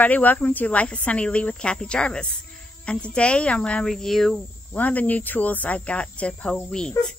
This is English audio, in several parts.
welcome to Life of Sunny Lea with Kathy Jarvis. And today I'm going to review one of the new tools I've got to pull weeds.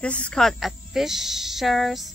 This is called a Fiskars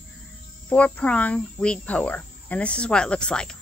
four-prong weed puller. And this is what it looks like.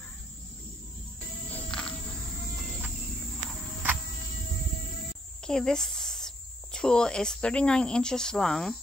Okay, this tool is 39 inches long.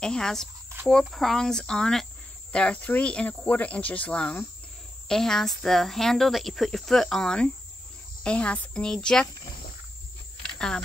It has four prongs on it that are three and a quarter inches long. It has the handle that you put your foot on. It has an eject um,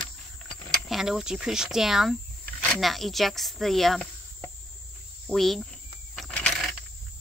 handle which you push down and that ejects the uh, weed.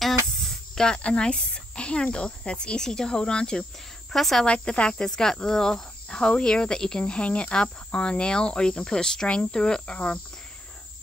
And it's got a nice handle that's easy to hold on to. Plus I like the fact that it's got the little hole here that you can hang it up on a nail or you can put a string through it or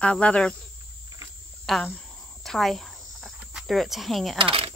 a leather um, tie through it to hang it up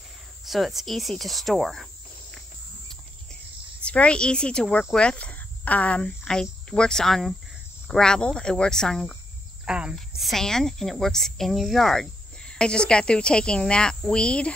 so it's easy to store. It's very easy to work with. Um, I works on gravel, it works on um, sand, and it works in your yard. I just got through taking that weed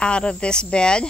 out of this bed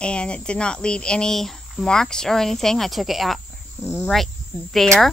and it did not leave any marks or anything. I took it out right there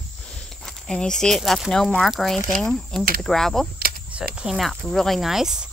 and you see it left no mark or anything into the gravel. So it came out really nice.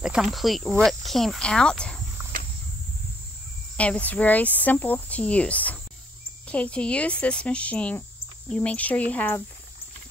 The complete root came out. And it's very simple to use. Okay, to use this machine, you make sure you have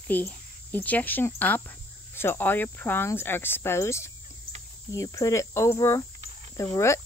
the ejection up so all your prongs are exposed. You put it over the root.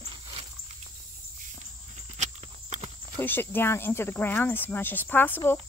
Push it down into the ground as much as possible.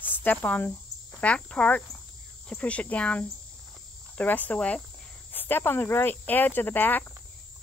Step on the back part to push it down the rest of the way step on the very edge of the back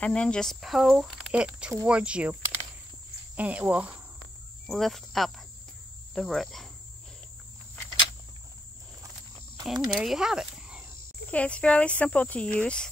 and then just pull it towards you and it will lift up the root. And there you have it. Okay, it's fairly simple to use.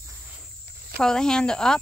Pull the handle up,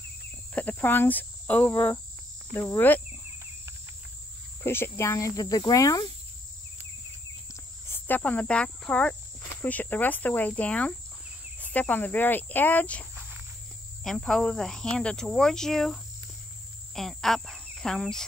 put the prongs over the root, push it down into the ground, step on the back part, push it the rest of the way down, step on the very edge and pull the handle towards you and up comes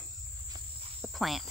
the plant.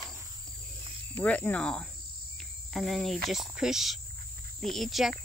All. And then you just push the eject.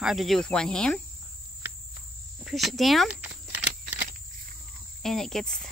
Hard to do with one hand. Push it down and it gets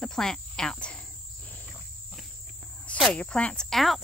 the plant out. So your plant's out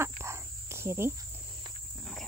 Whop, kitty. Okay.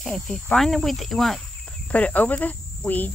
Okay, if you find the weed that you want, put it over the weed,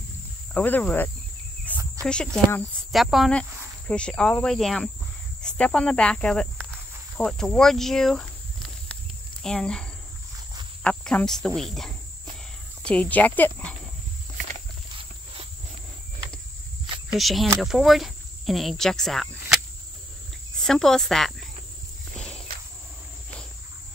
over the root, push it down, step on it, push it all the way down, step on the back of it, pull it towards you, and up comes the weed. To eject it, Push your handle forward and it ejects out. Simple as that.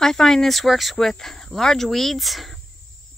I find this works with large weeds,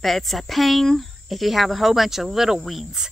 but it's a pain if you have a whole bunch of little weeds.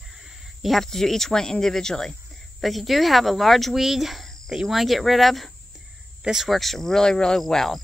You have to do each one individually. But if you do have a large weed that you want to get rid of, this works really, really well.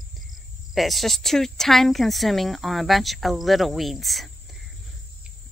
But it's just too time consuming on a bunch of little weeds.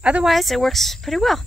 Otherwise, it works pretty well.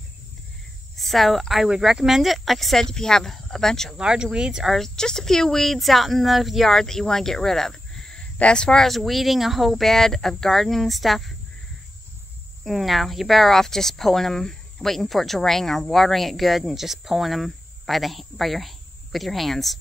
So I would recommend it. Like I said, if you have a bunch of large weeds or just a few weeds out in the yard that you want to get rid of. But as far as weeding a whole bed of gardening stuff, no, you're better off just pulling them, waiting for it to rain or watering it good and just pulling them by the by your with your hands.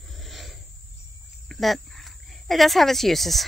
But it does have its uses.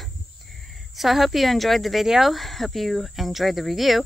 So I hope you enjoyed the video. Hope you enjoyed the review.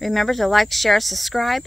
Remember to like, share, subscribe